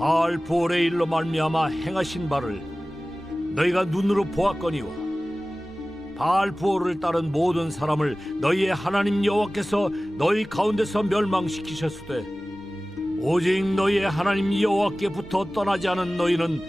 바알 부올의 일로 말미암아 행하신 바를 너희가 눈으로 보았거니와 바알 부올을 따른 모든 사람을 너희의 하나님 여호와께서 너희 가운데서 멸망시키셨으되 오직 너희의 하나님 여호와께부터 떠나지 않은 너희는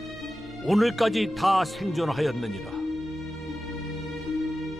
오늘까지 다 생존하였느니라.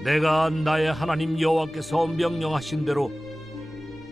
내가 나의 하나님 여호와께서 명령하신 대로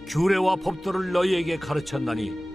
규례와 법도를 너희에게 가르쳤나니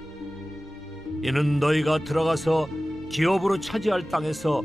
이는 너희가 들어가서 기업으로 차지할 땅에서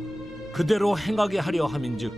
그대로 행하게 하려 함인즉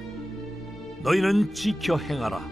너희는 지켜 행하라.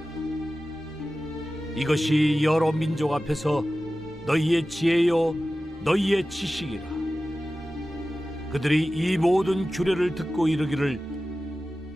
이것이 여러 민족 앞에서 너희의 지혜요 너희의 지식이라. 그들이 이 모든 규례를 듣고 이르기를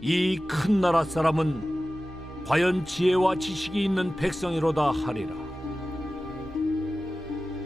이 큰 나라 사람은 과연 지혜와 지식이 있는 백성이로다 하리라.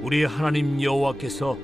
우리 하나님 여호와께서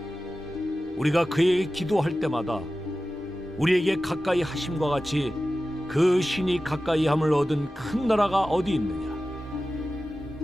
우리가 그에게 기도할 때마다 우리에게 가까이 하심과 같이 그 신이 가까이 함을 얻은 큰 나라가 어디 있느냐?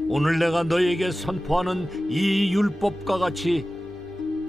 오늘 내가 너희에게 선포하는 이 율법과 같이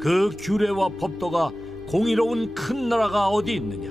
그 규례와 법도가 공의로운 큰 나라가 어디 있느냐?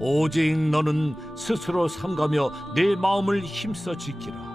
오직 너는 스스로 삼가며 내 마음을 힘써 지키라.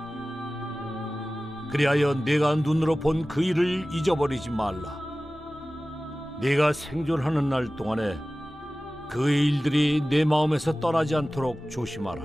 그리하여 내가 눈으로 본 그 일을 잊어버리지 말라 네가 생존하는 날 동안에 그 일들이 내 마음에서 떠나지 않도록 조심하라.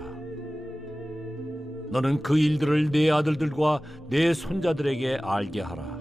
너는 그 일들을 내 아들들과 내 손자들에게 알게 하라.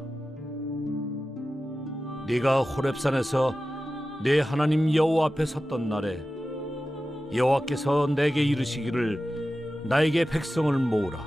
네가 호렙산에서 내 하나님 여호와 앞에 섰던 날에 여호와께서 내게 이르시기를 나에게 백성을 모으라.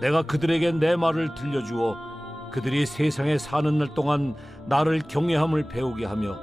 내가 그들에게 내 말을 들려주어 그들이 세상에 사는 날 동안 나를 경외함을 배우게 하며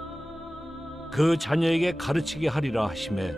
그 자녀에게 가르치게 하리라 하심에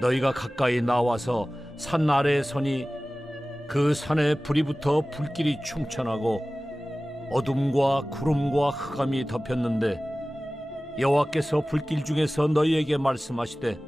너희가 가까이 나와서 산 아래에 서니 그 산에 불이 붙어 불길이 충천하고 어둠과 구름과 흑암이 덮였는데 여호와께서 불길 중에서 너희에게 말씀하시되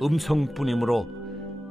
음성뿐이므로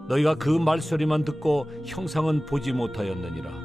너희가 그 말소리만 듣고 형상은 보지 못하였느니라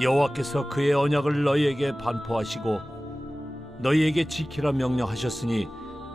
여호와께서 그의 언약을 너희에게 반포하시고 너희에게 지키라 명령하셨으니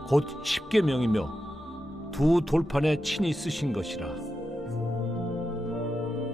곧 십계명이며 두 돌판에 친히 쓰신 것이라.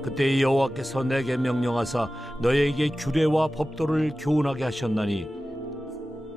그때 여호와께서 내게 명령하사 너희에게 규례와 법도를 교훈하게 하셨나니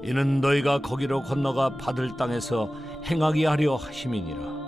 이는 너희가 거기로 건너가 받을 땅에서 행하게 하려 하심이니라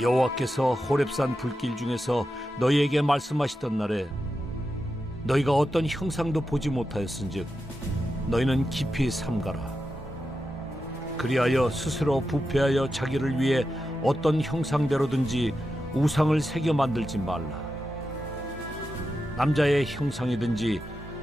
여호와께서 호렙산 불길 중에서 너희에게 말씀하시던 날에 너희가 어떤 형상도 보지 못하였은즉 너희는 깊이 삼가라. 그리하여 스스로 부패하여 자기를 위해 어떤 형상대로든지 우상을 새겨 만들지 말라. 남자의 형상이든지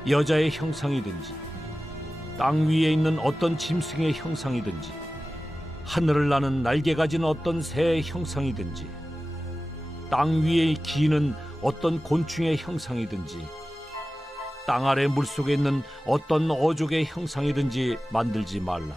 여자의 형상이든지 땅 위에 있는 어떤 짐승의 형상이든지 하늘을 나는 날개 가진 어떤 새의 형상이든지 땅 위에 기는 어떤 곤충의 형상이든지 땅 아래 물속에 있는 어떤 어족의 형상이든지 만들지 말라.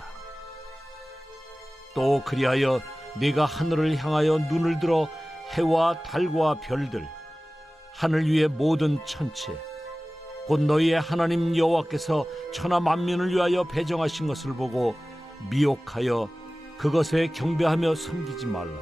또 그리하여 네가 하늘을 향하여 눈을 들어 해와 달과 별들 하늘 위의 모든 천체 곧 너희의 하나님 여호와께서 천하 만민을 위하여 배정하신 것을 보고 미혹하여 그것에 경배하며 섬기지 말라.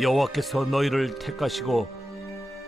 여호와께서 너희를 택하시고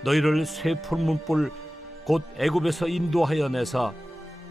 너희를 쇠 풀문불 곧 애굽에서 인도하여 내사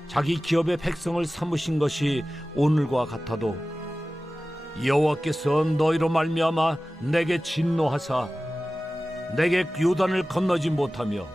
자기 기업의 백성을 삼으신 것이 오늘과 같아도 여호와께서 너희로 말미암아 내게 진노하사 내게 요단을 건너지 못하며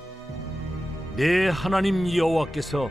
내 하나님 여호와께서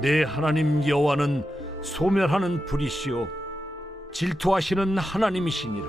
내 하나님 여호와는 소멸하는 불이시요 질투하시는 하나님이시니라.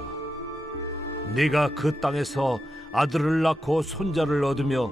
내가 그 땅에서 아들을 낳고 손자를 얻으며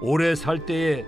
오래 살 때에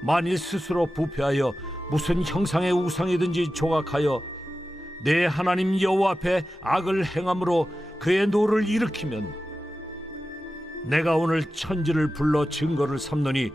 만일 스스로 부패하여 무슨 형상의 우상이든지 조각하여 내 하나님 여호와 앞에 악을 행함으로 그의 노를 일으키면 내가 오늘 천지를 불러 증거를 삼노니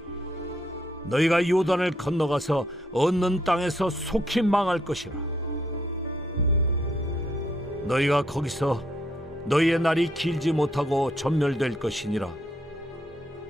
너희가 요단을 건너가서 얻는 땅에서 속히 망할 것이라. 너희가 거기서 너희의 날이 길지 못하고 전멸될 것이니라.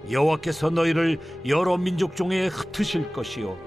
여호와께서 너희를 여러 민족 중에 흩으실 것이요.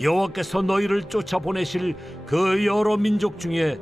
여호와께서 너희를 쫓아보내실 그 여러 민족 중에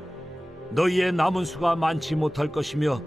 너희의 남은 수가 많지 못할 것이며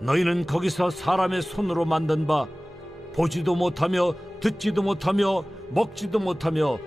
너희는 거기서 사람의 손으로 만든 바 보지도 못하며 듣지도 못하며 먹지도 못하며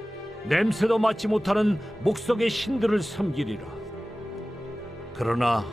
냄새도 맡지 못하는 목석의 신들을 섬기리라. 그러나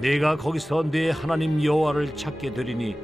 내가 거기서 내 하나님 여호와를 찾게 되리니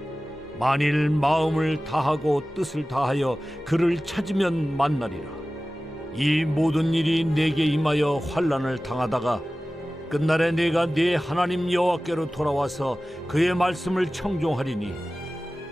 만일 마음을 다하고 뜻을 다하여 그를 찾으면 만나리라. 이 모든 일이 내게 임하여 환란을 당하다가 끝날에 내가 네 하나님 여호와께로 돌아와서 그의 말씀을 청종하리니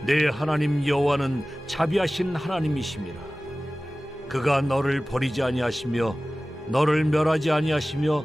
내 하나님 여호와는 자비하신 하나님이심이라 그가 너를 버리지 아니하시며 너를 멸하지 아니하시며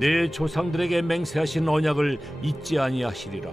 내 조상들에게 맹세하신 언약을 잊지 아니하시리라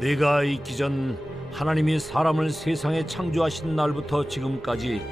내가 있기 전 하나님이 사람을 세상에 창조하신 날부터 지금까지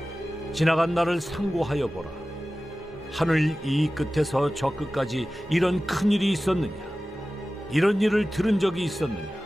지나간 날을 상고하여 보라 하늘 이 끝에서 저 끝까지 이런 큰 일이 있었느냐? 이런 일을 들은 적이 있었느냐?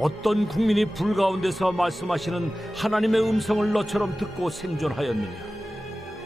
어떤 국민이 불 가운데서 말씀하시는 하나님의 음성을 너처럼 듣고 생존하였느냐?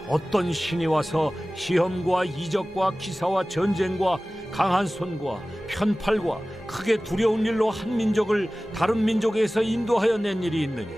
어떤 신이 와서 시험과 이적과 기사와 전쟁과 강한 손과 편팔과 크게 두려운 일로 한 민족을 다른 민족에서 인도하여 낸 일이 있느냐?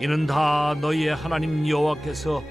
이는 다 너희의 하나님 여호와께서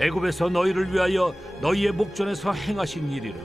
애굽에서 너희를 위하여 너희의 목전에서 행하신 일이라.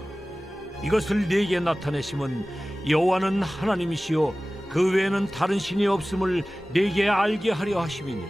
이것을 네게 나타내심은 여호와는 하나님이시요 그 외에는 다른 신이 없음을 네게 알게 하려 하심이니라.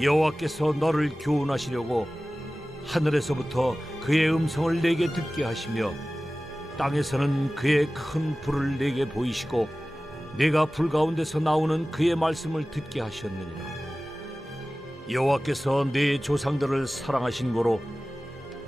여호와께서 너를 교훈하시려고 하늘에서부터 그의 음성을 내게 듣게 하시며 땅에서는 그의 큰 불을 내게 보이시고 내가 불 가운데서 나오는 그의 말씀을 듣게 하셨느니라. 여호와께서 네 조상들을 사랑하신 고로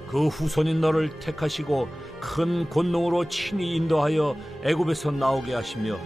그 후손인 너를 택하시고 큰 권능으로 친히 인도하여 애굽에서 나오게 하시며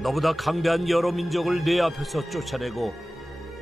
너보다 강대한 여러 민족을 내 앞에서 쫓아내고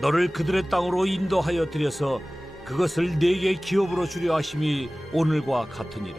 너를 그들의 땅으로 인도하여 들여서 그것을 네게 기업으로 주려 하심이 오늘과 같으니라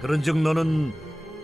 그런즉 너는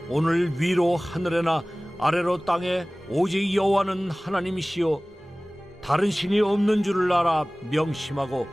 오늘 위로 하늘에나 아래로 땅에 오직 여호와는 하나님이시요 다른 신이 없는 줄을 알아 명심하고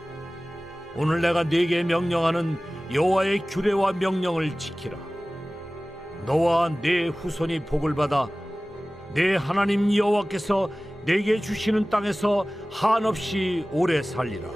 오늘 내가 네게 명령하는 여호와의 규례와 명령을 지키라. 너와 네 후손이 복을 받아 내 하나님 여호와께서 내게 주시는 땅에서 한없이 오래 살리라.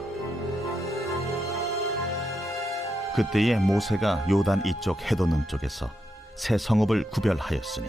그때에 모세가 요단 이쪽 해도 남쪽에서 새 성읍을 구별하였으니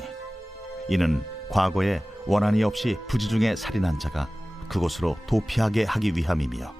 이는 과거에 원한이 없이 부지 중에 살인한 자가 그곳으로 도피하게 하기 위함이며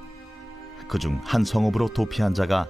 그중 한 성읍으로 도피한 자가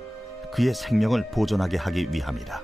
그의 생명을 보존하게 하기 위함이라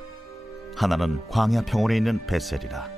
하나는 광야 평원에 있는 베셀이라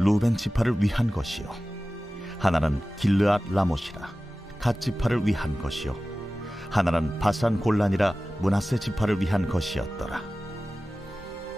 루벤 지파를 위한 것이요. 하나는 길르앗 라못이라 갓 지파를 위한 것이요. 하나는 바산 골란이라 문하세 지파를 위한 것이었더라.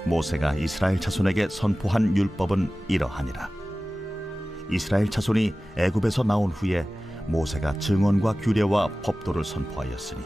모세가 이스라엘 자손에게 선포한 율법은 이러하니라. 이스라엘 자손이 애굽에서 나온 후에 모세가 증언과 규례와 법도를 선포하였으니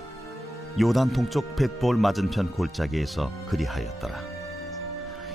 요단 동쪽 벳볼 맞은편 골짜기에서 그리하였더라.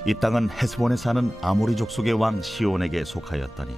이 땅은 헤스본에 사는 아모리 족속의 왕 시온에게 속하였더니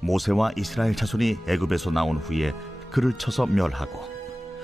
모세와 이스라엘 자손이 애굽에서 나온 후에 그를 쳐서 멸하고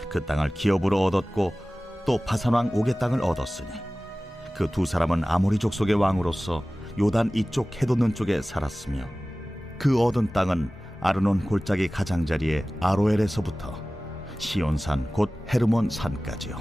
그 땅을 기업으로 얻었고 또 바산 왕 옥의 땅을 얻었으니 그 두 사람은 아모리 족속의 왕으로서 요단 이쪽 해돋는 쪽에 살았으며 그 얻은 땅은 아르논 골짜기 가장자리의 아로엘에서부터 시온산 곧 헤르몬 산까지요.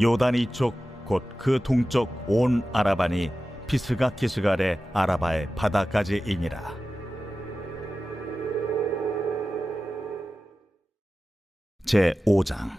요단 이쪽 곧 그 동쪽 온 아라반이 피스가 기스갈의 아라바의 바다까지이니라. 제 5장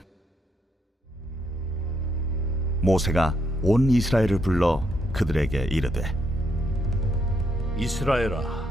모세가 온 이스라엘을 불러 그들에게 이르되 이스라엘아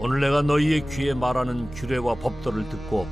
오늘 내가 너희의 귀에 말하는 규례와 법도를 듣고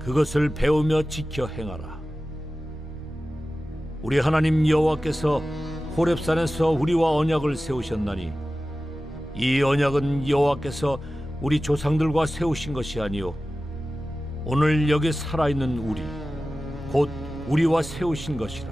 그것을 배우며 지켜 행하라 우리 하나님 여호와께서 호렙산에서 우리와 언약을 세우셨나니 이 언약은 여호와께서 우리 조상들과 세우신 것이 아니요 오늘 여기 살아 있는 우리 곧 우리와 세우신 것이라.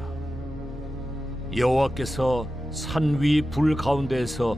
여호와께서 산 위 불 가운데에서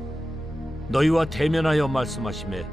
너희와 대면하여 말씀하시매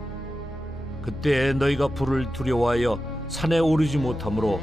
그때 너희가 불을 두려워하여 산에 오르지 못하므로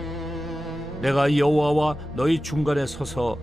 내가 여호와와 너희 중간에 서서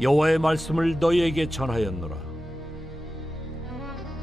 여호와의 말씀을 너희에게 전하였노라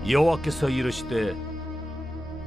여호와께서 이르시되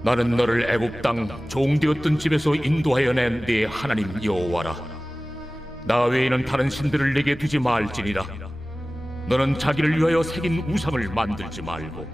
나는 너를 애굽 땅 종되었던 집에서 인도하여 낸 네 하나님 여호와라. 나 외에는 다른 신들을 내게 두지 말지니라. 너는 자기를 위하여 새긴 우상을 만들지 말고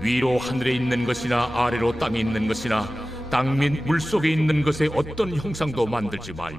위로 하늘에 있는 것이나 아래로 땅에 있는 것이나 땅 및 물 속에 있는 것의 어떤 형상도 만들지 말며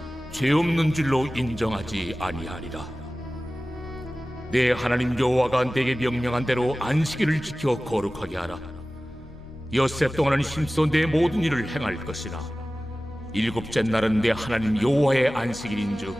죄 없는 줄로 인정하지 아니하리라 내 하나님 여호와가 내게 명령한 대로 안식일을 지켜 거룩하게 하라. 엿새 동안은 힘써 내 모든 일을 행할 것이나 일곱째 날은 내 하나님 여호와의 안식일인즉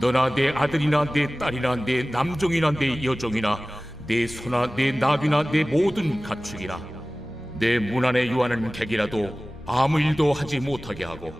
너나 내 아들이나 내 딸이나 내 남종이나 내 여종이나 내 소나 내 나귀나 내 모든 가축이나 내 문 안에 유하는 객이라도 아무 일도 하지 못하게 하고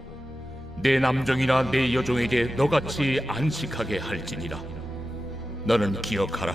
내 남종이나 내 여종에게 너같이 안식하게 할지니라. 너는 기억하라.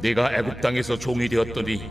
네가 애굽 땅에서 종이 되었더니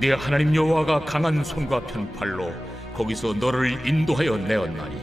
네 하나님 여호와가 강한 손과 편팔로 거기서 너를 인도하여 내었나니.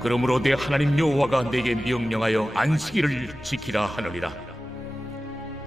그러므로 네 하나님 여호와가 네게 명령하여 안식일을 지키라 하느니라.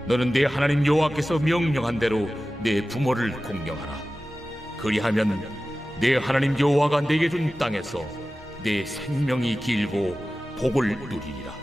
너는 네 하나님 여호와께서 명령한 대로 네 부모를 공경하라. 그리하면 네 하나님 여호와가 네게 준 땅에서 네 생명이 길고 복을 누리리라.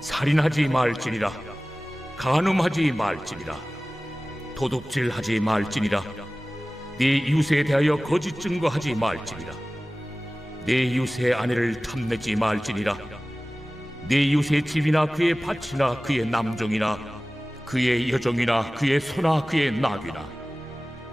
살인하지 말지니라. 간음하지 말지니라. 도둑질하지 말지니라. 네 이웃에 대하여 거짓 증거하지 말지니라. 네 이웃의 아내를 탐내지 말지니라. 네 이웃의 집이나 그의 밭이나 그의 남종이나 그의 여종이나 그의 소나 그의 나귀나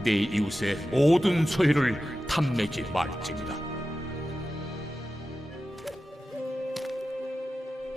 네 이웃의 모든 소유를 탐내지 말지니라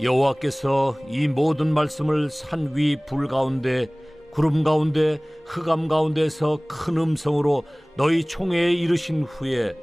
여호와께서 이 모든 말씀을 산 위 불 가운데 구름 가운데 흑암 가운데서 큰 음성으로 너희 총회에 이르신 후에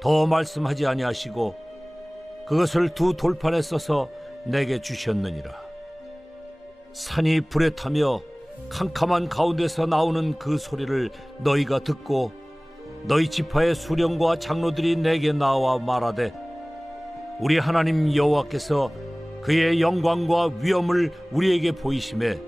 더 말씀하지 아니하시고 그것을 두 돌판에 써서 내게 주셨느니라. 산이 불에 타며 캄캄한 가운데서 나오는 그 소리를 너희가 듣고 너희 지파의 수령과 장로들이 내게 나와 말하되 우리 하나님 여호와께서 그의 영광과 위엄을 우리에게 보이심에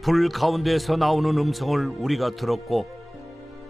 불 가운데서 나오는 음성을 우리가 들었고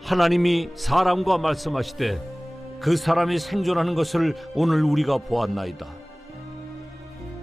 하나님이 사람과 말씀하시되 그 사람이 생존하는 것을 오늘 우리가 보았나이다.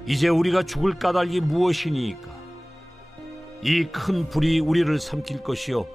이제 우리가 죽을 까닭이 무엇이니까? 이 큰 불이 우리를 삼킬 것이요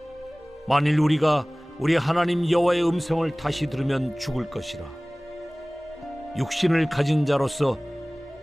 만일 우리가 우리 하나님 여호와의 음성을 다시 들으면 죽을 것이라. 육신을 가진 자로서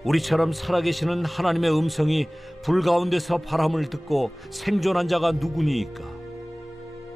우리처럼 살아계시는 하나님의 음성이 불 가운데서 바람을 듣고 생존한 자가 누구니이까?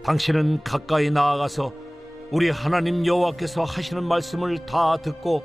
당신은 가까이 나아가서 우리 하나님 여호와께서 하시는 말씀을 다 듣고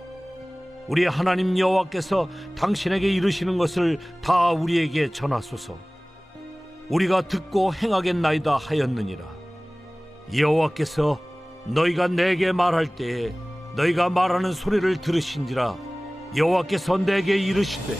우리 하나님 여호와께서 당신에게 이르시는 것을 다 우리에게 전하소서. 우리가 듣고 행하겠나이다 하였느니라. 여호와께서 너희가 내게 말할 때에 너희가 말하는 소리를 들으신지라 여호와께서 내게 이르시되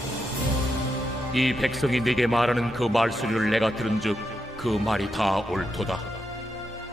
이 백성이 내게 말하는 그 말소리를 내가 들은즉 그 말이 다 옳도다.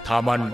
다만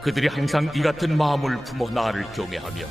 그들이 항상 이 같은 마음을 품어 나를 경외하며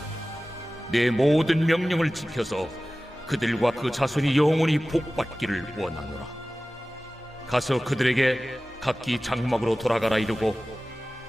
내 모든 명령을 지켜서 그들과 그 자손이 영원히 복받기를 원하노라. 가서 그들에게 각기 장막으로 돌아가라 이르고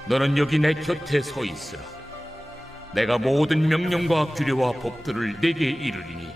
너는 여기 내 곁에 서 있으라. 내가 모든 명령과 규례와 법들을 내게 이르리니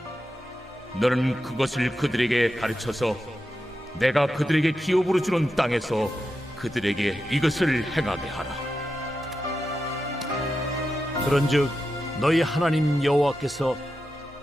너는 그것을 그들에게 가르쳐서 내가 그들에게 기업으로 주는 땅에서 그들에게 이것을 행하게 하라. 그런즉 너희 하나님 여호와께서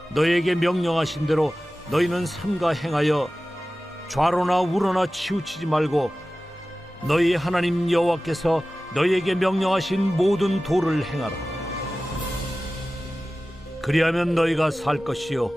너희에게 명령하신 대로 너희는 삼가 행하여 좌로나 우로나 치우치지 말고 너희 하나님 여호와께서 너희에게 명령하신 모든 도를 행하라. 그리하면 너희가 살 것이요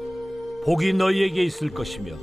복이 너희에게 있을 것이며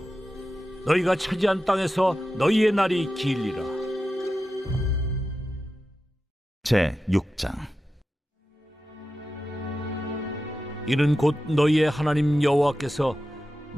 너희가 차지한 땅에서 너희의 날이 길리라. 제 6장 이는 곧 너희의 하나님 여호와께서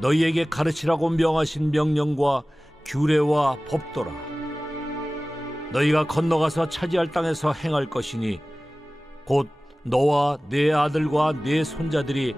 너희에게 가르치라고 명하신 명령과 규례와 법도라. 너희가 건너가서 차지할 땅에서 행할 것이니 곧 너와 네 아들과 네 손자들이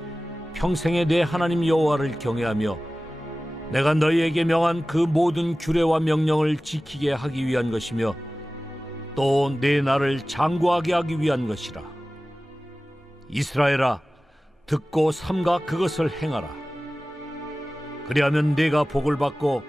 평생에 내 하나님 여호와를 경외하며 내가 너희에게 명한 그 모든 규례와 명령을 지키게 하기 위한 것이며 또 내 나를 장구하게 하기 위한 것이라. 이스라엘아 듣고 삼가 그것을 행하라. 그리하면 내가 복을 받고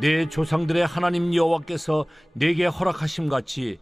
내 조상들의 하나님 여호와께서 내게 허락하심 같이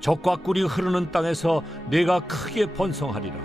적과 꿀이 흐르는 땅에서 내가 크게 번성하리라.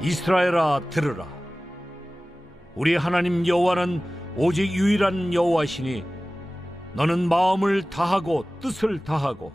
이스라엘아 들으라. 우리 하나님 여호와는 오직 유일한 여호와시니 너는 마음을 다하고 뜻을 다하고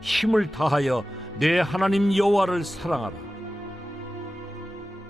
힘을 다하여 내 하나님 여호와를 사랑하라.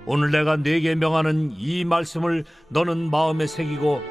오늘 내가 네게 명하는 이 말씀을 너는 마음에 새기고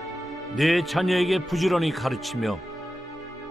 내 자녀에게 부지런히 가르치며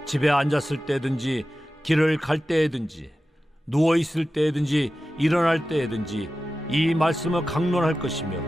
집에 앉았을 때든지 길을 갈 때에든지 누워 있을 때에든지 일어날 때에든지 이 말씀을 강론할 것이며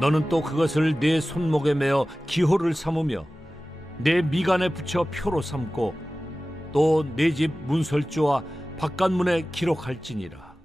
너는 또 그것을 내 손목에 매어 기호를 삼으며 내 미간에 붙여 표로 삼고 또 내 집 문설주와 바깥문에 기록할지니라.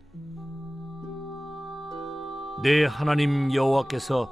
내 하나님 여호와께서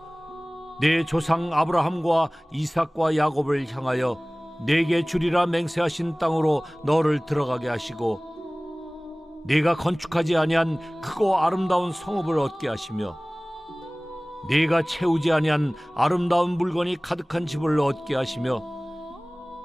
내 조상 아브라함과 이삭과 야곱을 향하여 내게 주리라 맹세하신 땅으로 너를 들어가게 하시고 네가 건축하지 아니한 크고 아름다운 성읍을 얻게 하시며 네가 채우지 아니한 아름다운 물건이 가득한 집을 얻게 하시며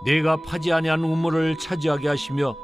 네가 파지 아니한 우물을 차지하게 하시며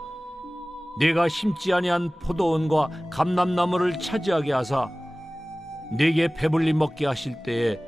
네가 심지 아니한 포도원과 감람나무를 차지하게 하사 네게 배불리 먹게 하실 때에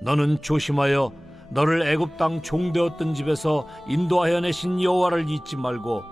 너는 조심하여 너를 애굽 땅 종되었던 집에서 인도하여 내신 여호와를 잊지 말고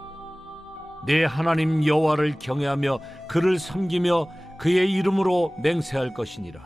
내 하나님 여호와를 경외하며 그를 섬기며 그의 이름으로 맹세할 것이니라.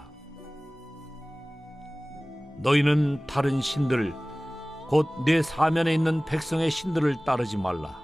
너희는 다른 신들 곧 내 사면에 있는 백성의 신들을 따르지 말라.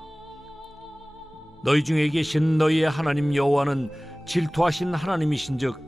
너희 중에 계신 너희의 하나님 여호와는 질투하신 하나님이신즉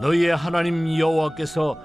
너희의 하나님 여호와께서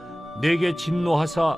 내게 진노하사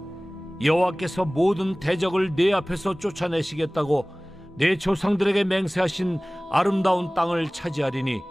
여호와께서 모든 대적을 내 앞에서 쫓아내시겠다고 내 조상들에게 맹세하신 아름다운 땅을 차지하리니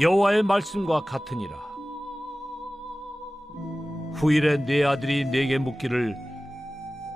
여호와의 말씀과 같으니라. 후일에 내 아들이 내게 묻기를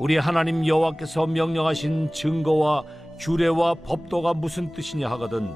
우리 하나님 여호와께서 명령하신 증거와 규례와 법도가 무슨 뜻이냐 하거든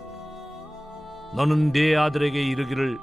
너는 내 아들에게 이르기를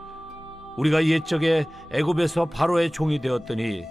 우리가 옛적에 애굽에서 바로의 종이 되었더니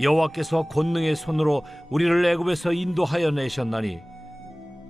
여호와께서 권능의 손으로 우리를 애굽에서 인도하여 내셨나니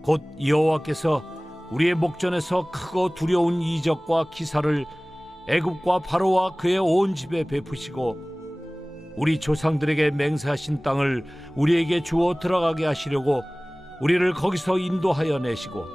곧 여호와께서 우리의 목전에서 크고 두려운 이적과 기사를 애굽과 바로와 그의 온 집에 베푸시고 우리 조상들에게 맹세하신 땅을 우리에게 주어 들어가게 하시려고 우리를 거기서 인도하여 내시고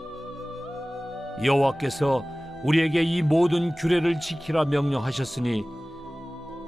여호와께서 우리에게 이 모든 규례를 지키라 명령하셨으니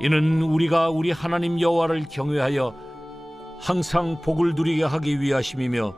이는 우리가 우리 하나님 여호와를 경외하여 항상 복을 누리게 하기 위하심이며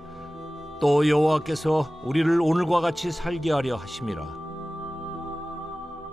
또 여호와께서 우리를 오늘과 같이 살게 하려 하심이라.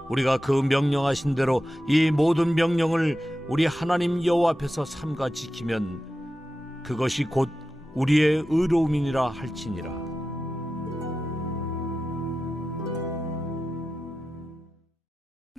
우리가 그 명령하신 대로 이 모든 명령을 우리 하나님 여호와 앞에서 삼가 지키면 그것이 곧 우리의 의로움이니라 할지니라.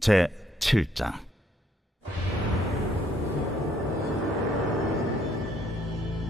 제 7장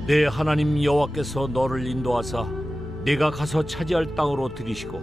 내 하나님 여호와께서 너를 인도하사 내가 가서 차지할 땅으로 들이시고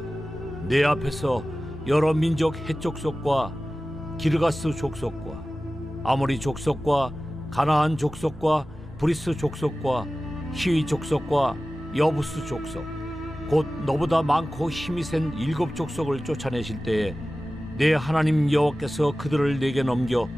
내 앞에서 여러 민족 해족 속과 기르가스 족속과 아모리 족속과 가나안 족속과 브리스 족속과 히위 족속과 여부스 족속 곧 너보다 많고 힘이 센 일곱 족속을 쫓아내실 때에 내 하나님 여호와께서 그들을 내게 넘겨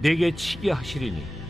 내게 치게 하시리니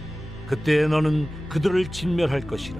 그때 너는 그들을 진멸할 것이라.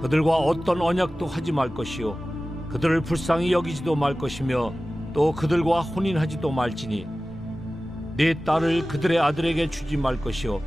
그들과 어떤 언약도 하지 말 것이요. 그들을 불쌍히 여기지도 말 것이며 또 그들과 혼인하지도 말지니 내 딸을 그들의 아들에게 주지 말 것이요.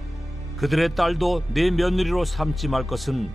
그들의 딸도 내 며느리로 삼지 말 것은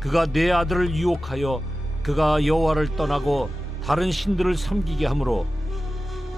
그가 내 아들을 유혹하여 그가 여호와를 떠나고 다른 신들을 섬기게 하므로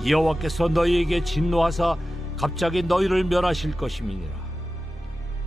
여호와께서 너희에게 진노하사 갑자기 너희를 멸하실 것임이니라.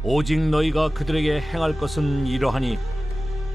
오직 너희가 그들에게 행할 것은 이러하니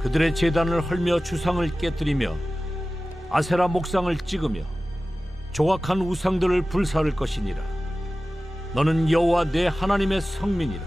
그들의 제단을 헐며 주상을 깨뜨리며 아세라 목상을 찍으며 조각한 우상들을 불사를 것이니라. 너는 여호와 내 하나님의 성민이라.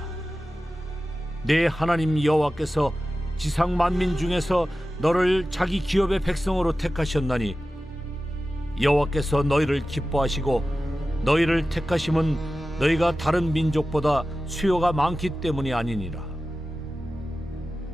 내 하나님 여호와께서 지상 만민 중에서 너를 자기 기업의 백성으로 택하셨나니 여호와께서 너희를 기뻐하시고 너희를 택하심은 너희가 다른 민족보다 수요가 많기 때문이 아니니라.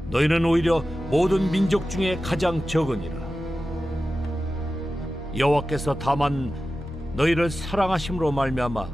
너희는 오히려 모든 민족 중에 가장 적으니라. 여호와께서 다만 너희를 사랑하심으로 말미암아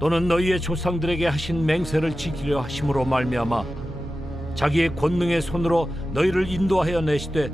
또는 너희의 조상들에게 하신 맹세를 지키려 하심으로 말미암아 자기의 권능의 손으로 너희를 인도하여 내시되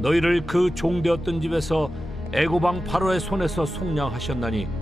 너희를 그 종되었던 집에서 애고방 바로의 손에서 속량하셨나니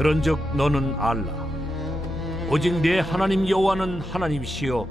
그런즉 너는 알라. 오직 내 하나님 여호와는 하나님이시요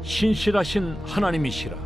신실하신 하나님이시라.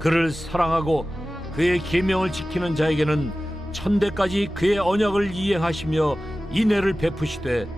그를 사랑하고 그의 계명을 지키는 자에게는 천대까지 그의 언약을 이행하시며 인애를 베푸시되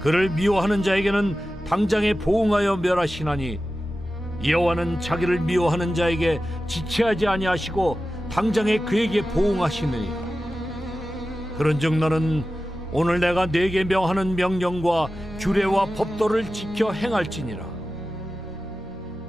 그를 미워하는 자에게는 당장에 보응하여 멸하시나니 여호와는 자기를 미워하는 자에게 지체하지 아니하시고 당장에 그에게 보응하시느니 그런즉 너는 오늘 내가 네게 명하는 명령과 규례와 법도를 지켜 행할지니라.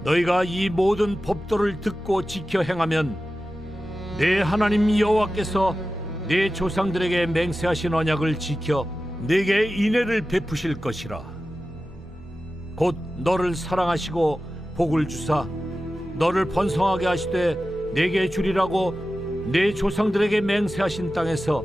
너희가 이 모든 법도를 듣고 지켜 행하면 내 하나님 여호와께서 내 조상들에게 맹세하신 언약을 지켜 내게 인애를 베푸실 것이라. 곧 너를 사랑하시고 복을 주사 너를 번성하게 하시되 내게 주리라고 내 조상들에게 맹세하신 땅에서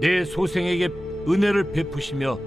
내 소생에게 은혜를 베푸시며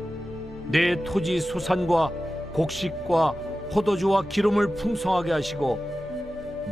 내 토지 소산과 곡식과 포도주와 기름을 풍성하게 하시고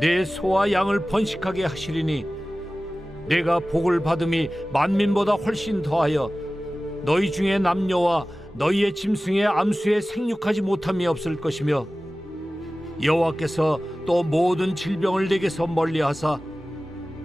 내 소와 양을 번식하게 하시리니 내가 복을 받음이 만민보다 훨씬 더하여 너희 중에 남녀와 너희의 짐승의 암수에 생육하지 못함이 없을 것이며 여호와께서 또 모든 질병을 내게서 멀리하사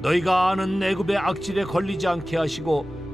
너희가 아는 애굽의 악질에 걸리지 않게 하시고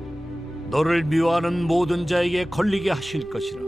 너를 미워하는 모든 자에게 걸리게 하실 것이라.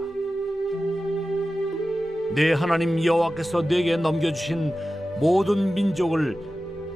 내 하나님 여호와께서 내게 넘겨주신 모든 민족을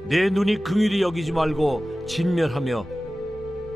내 눈이 긍휼히 여기지 말고 진멸하며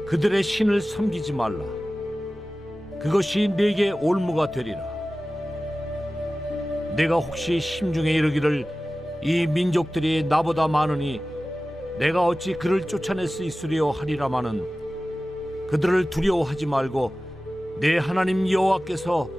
그들의 신을 섬기지 말라. 그것이 내게 올무가 되리라. 내가 혹시 심중에 이르기를 이 민족들이 나보다 많으니 내가 어찌 그를 쫓아낼 수 있으리요 하리라마는 그들을 두려워하지 말고 내 하나님 여호와께서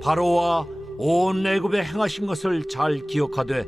바로와 온 애굽에 행하신 것을 잘 기억하되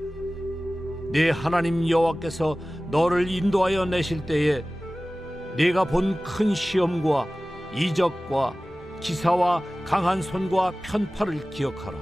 내 하나님 여호와께서 너를 인도하여 내실 때에 내가 본 큰 시험과 이적과 기사와 강한 손과 편팔을 기억하라.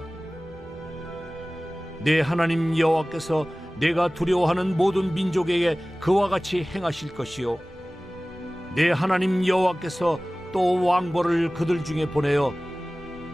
내 하나님 여호와께서 내가 두려워하는 모든 민족에게 그와 같이 행하실 것이요 내 하나님 여호와께서 또 왕벌을 그들 중에 보내어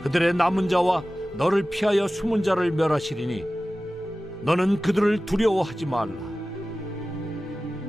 그들의 남은 자와 너를 피하여 숨은 자를 멸하시리니 너는 그들을 두려워하지 말라.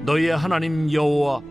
너희의 하나님 여호와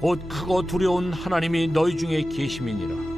곧 크고 두려운 하나님이 너희 중에 계심이니라.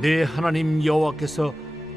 내 하나님 여호와께서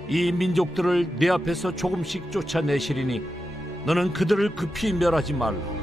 이 민족들을 내 앞에서 조금씩 쫓아내시리니 너는 그들을 급히 멸하지 말라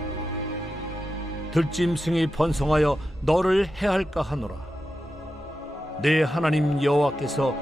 들짐승이 번성하여 너를 해할까 하노라. 내 하나님 여호와께서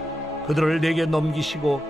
그들을 내게 넘기시고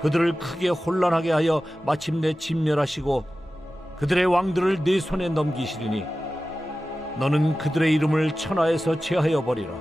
그들을 크게 혼란하게 하여 마침내 진멸하시고 그들의 왕들을 내 손에 넘기시리니 너는 그들의 이름을 천하에서 제하여 버리라.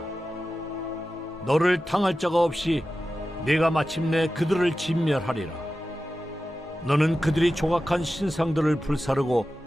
너를 당할 자가 없이 내가 마침내 그들을 진멸하리라. 너는 그들이 조각한 신상들을 불사르고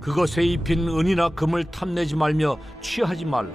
그것에 입힌 은이나 금을 탐내지 말며 취하지 말라.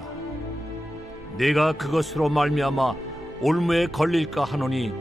내가 그것으로 말미암아 올무에 걸릴까 하노니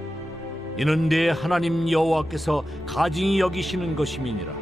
이는 내 하나님 여호와께서 가증히 여기시는 것임이니라.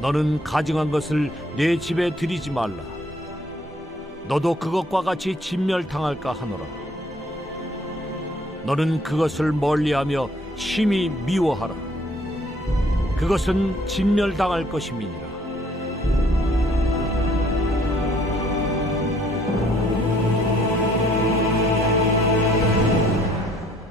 너는 가증한 것을 내 집에 들이지 말라. 너도 그것과 같이 진멸당할까 하노라. 너는 그것을 멀리하며 심히 미워하라 그것은 진멸당할 것임이니